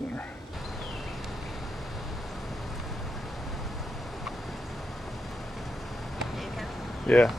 Center. Yeah.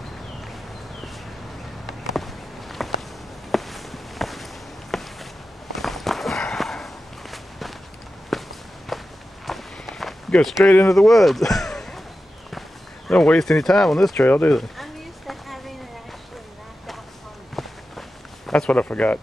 Go straight into the woods. Don't waste any time on this trail, do they? I'm used to having it actually mapped out for me. That's what I forgot.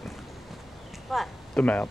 What? The map.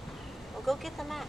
Go get the map.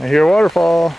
I hear a waterfall.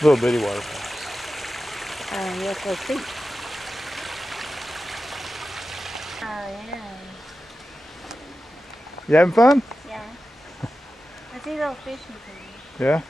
Little bitty waterfall. Oh, yes, let's see. Oh, yeah. You having fun? Yeah. I see those fishing things. Yeah.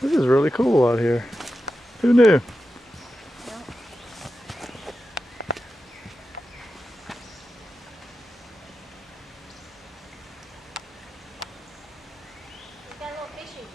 This is really cool out here. Who knew? It's got little fishies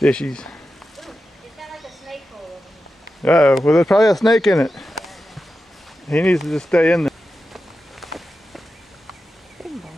in Fishies. it. Ooh, it's got like a snake hole over here. Uh oh, well there's probably a snake in it. He needs to just stay in there. Big boy.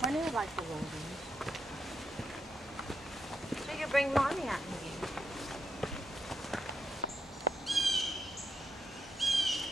Why do you like the rollers? So you bring mommy out here.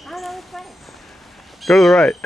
I know it's right. Go to the right.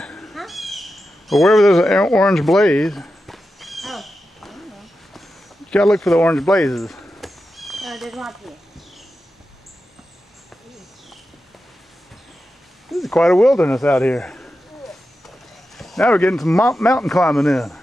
Well, wherever there's an orange blaze, Oh, you gotta look for the orange blazes. no, there's not here. This is quite a wilderness out here. Now we're getting some mount- mountain climbing in.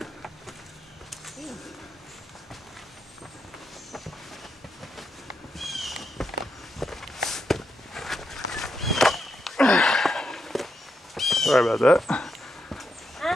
Sorry about that.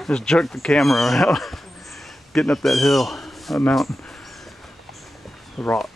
Just jerked the camera around. Getting up that hill, that mountain. The rock.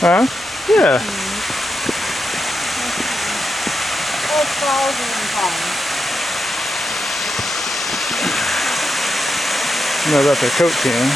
Huh? Yeah. Oh, frozen and falling. You know about the Coke can.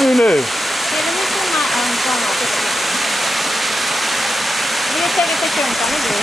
Who knew? Here, let me put my um, phone up. Will you take a picture in front of you?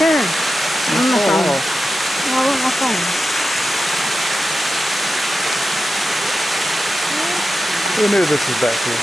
Yeah. On my phone. Oh, No, on my phone. who knew this was back here?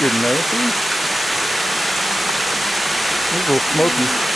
Didn't know. A little smoky.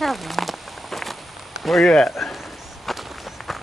Tell them. where you at?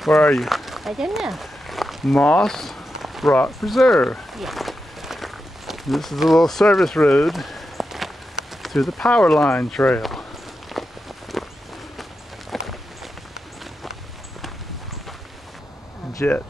Where are you? I don't know. Moss Rock Preserve. Yeah. This is a little service road to the power line trail. Jet.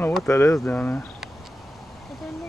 Don't know what that is down there. I don't know.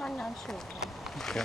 I'm not sure.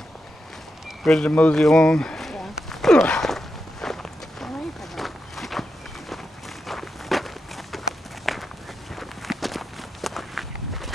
Ready to mosey along? Yeah. Ugh. I'm ready for that.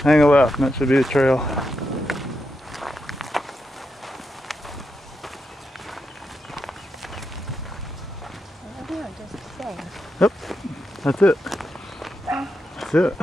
Hang a left, and that should be the trail. Say. That's it. That's it.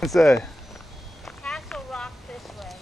Let's say, Castle Rock this way.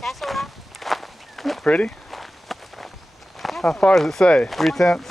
Castle Rock? isn't it pretty? How far does it say? Three tenths?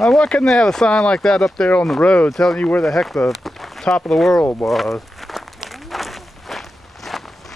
Now, why couldn't they have a sign like that up there on the road telling you where the heck the top of the world was?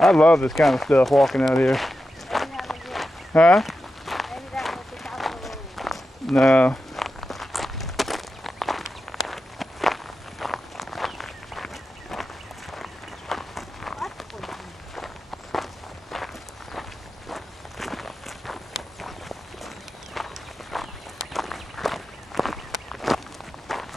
I love this kind of stuff walking out here. Maybe that was it. Huh? Maybe that was the top of the road. No.